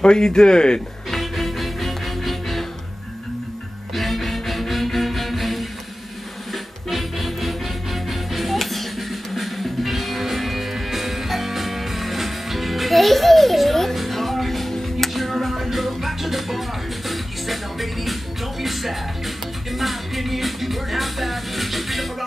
What are you doing?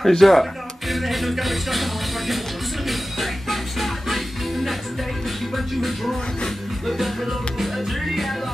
Who's that?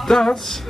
Dance?